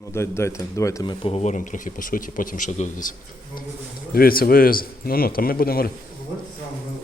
Ну, дай, дайте, давайте ми поговоримо трохи по суті, потім ще додаться. Дивіться, ви. Ну ну там ми будемо говорити.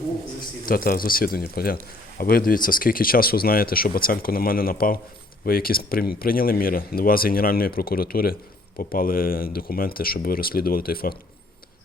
У засіданні. Та та засідання, понятно. А ви дивіться, скільки часу знаєте, що Баценко на мене напав? Ви якісь прийняли міри? До вас з Генеральної прокуратури попали документи, щоб ви розслідували той факт.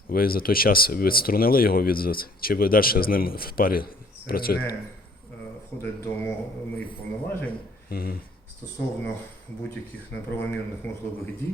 Ви за той час відсторонили його від чи ви далі з ним в парі Це працюєте? не е, входить до мого- моїх повноважень Угу. Стосовно будь-яких неправомірних можливих дій.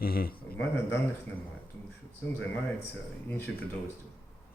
Угу. В мене даних немає, тому що цим займаються інші підрозділи.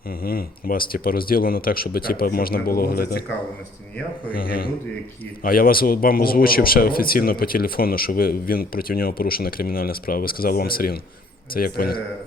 Угу. У вас типу, розділено так, щоб Так, типу, щоб можна не було глядати. зацікавленості ніякої. Є люди, які А я вас вам озвучив ще офіційно по телефону, що ви він проти нього порушена кримінальна справа. Ви сказали вам Це- все рівно. Це як поняти? е,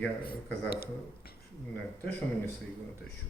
я казав не те, що мені все рівно, те, що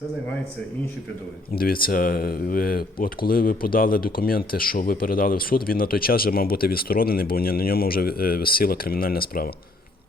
це займаються інші підрозділи. Дивіться, ви, от коли ви подали документи, що ви передали в суд, він на той час вже мав бути відсторонений, бо на ньому вже е, висіла кримінальна справа.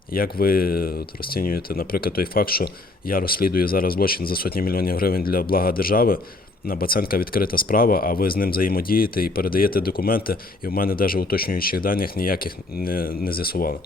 Як ви от, розцінюєте, наприклад, той факт, що я розслідую зараз злочин за сотні мільйонів гривень для блага держави, на Баценка відкрита справа, а ви з ним взаємодієте і передаєте документи, і в мене навіть уточнюючих даних ніяких не, не з'ясували,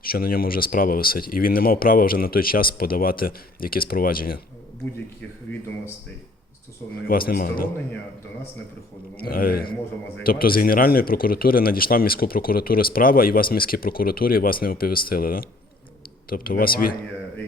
що на ньому вже справа висить. І він не мав права вже на той час подавати якісь провадження. Будь-яких відомостей стосовно його Вас да? до нас не приходило. Ми Е, не можемо займатися. Тобто з Генеральної прокуратури надійшла міську прокуратуру справа, і вас в міській прокуратурі вас не оповістили, так? Тобто у вас від...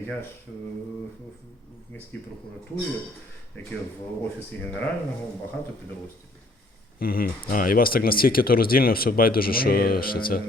Я ж е, в- міській прокуратурі, як і в офісі генерального, багато підрозділів. Угу. А, і вас так настільки то роздільно, все байдуже, що, що е, це.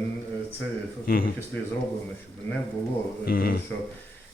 Це в тому числі зроблено, щоб не було, Мгм. тому що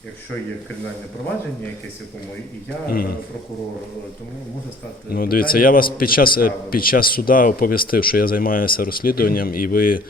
якщо є кримінальне провадження, якесь якому і я е, прокурор, е, тому може стати. Ну, дивіться, я вас під час, е, під час суда оповістив, що я займаюся розслідуванням, і ви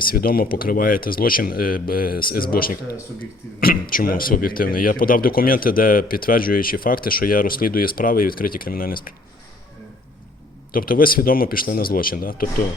свідомо покриваєте злочин суб'єктивне Чому суб'єктивно? Я подав документи, де підтверджуючи факти, що я розслідую справи і відкриті кримінальні справи. Тобто ви свідомо пішли на злочин, да? тобто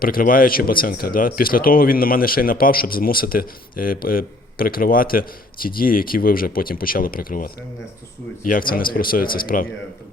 прикриваючи Баценка. Да? Після того він на мене ще й напав, щоб змусити прикривати ті дії, які ви вже потім почали прикривати. Це не стосується. Як це не стосується справ?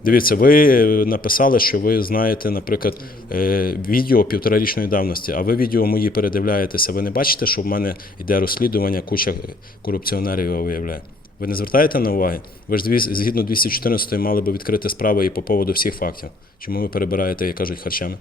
Дивіться, ви написали, що ви знаєте, наприклад, е, відео півторарічної давності, а ви відео мої передивляєтеся. Ви не бачите, що в мене йде розслідування, куча корупціонерів виявляє. Ви не звертаєте на уваги? Ви ж згідно 214 мали би відкрити справи і по поводу всіх фактів. Чому ви перебираєте, як кажуть, харчами?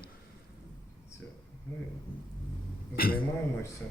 Ми займаємося.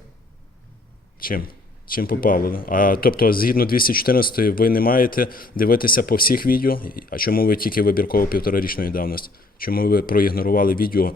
Чим? Чим попало? А тобто, згідно 214 ви не маєте дивитися по всіх відео. А чому ви тільки вибірково півторарічної давності? Чому ви проігнорували відео,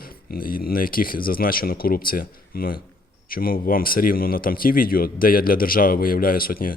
на яких зазначено корупція мною? Чому вам все рівно на там ті відео, де я для держави виявляю сотні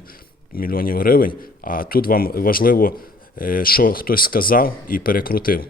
мільйонів гривень, а тут вам важливо, е, що хтось сказав і перекрутив?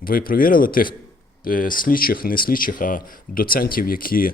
Ви провірили тих е, слідчих, не слідчих, а доцентів, які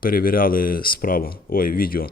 перевіряли справу, ой, відео?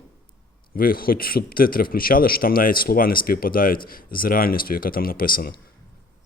Ви хоч субтитри включали, що там навіть слова не співпадають з реальністю, яка там написана.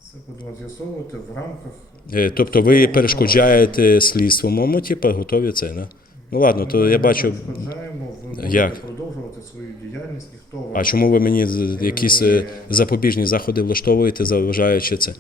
Це будемо з'ясовувати в рамках. Е, Тобто ви перешкоджаєте слідству моєму, типу, готові це, да? Ну ладно, то я бачу. Перешкоджаємо, ви Як? продовжувати свою діяльність, ніхто вам А чому ви мені якісь е, запобіжні заходи влаштовуєте, заважаючи це?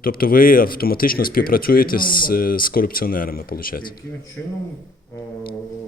Тобто ви автоматично співпрацюєте з, е, з корупціонерами, виходить? яким чином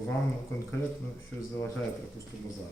вам конкретно щось заважає, припустимо, зараз?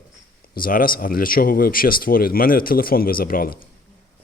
Зараз? А для чого ви взагалі створюєте? У мене телефон ви забрали,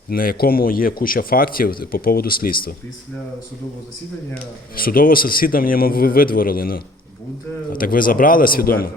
на якому є куча фактів по поводу слідства. Після судового засідання е, Судове засідання ми ви видворили. Ну. буде. А так ви забрали свідомо?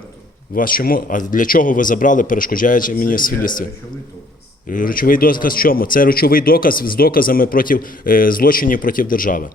Вас чому? А для чого ви забрали, перешкоджаючи мені свідоцтво? речовий доказ. Речовий доказ в чому? Це речовий доказ з доказами проти е, злочинів проти держави.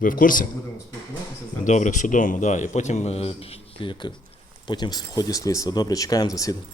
Ви в курсі? Будемо спілкуватися. Добре, в судовому, да. І потім, е, як- потім в ході слідства. Добре, чекаємо засідання.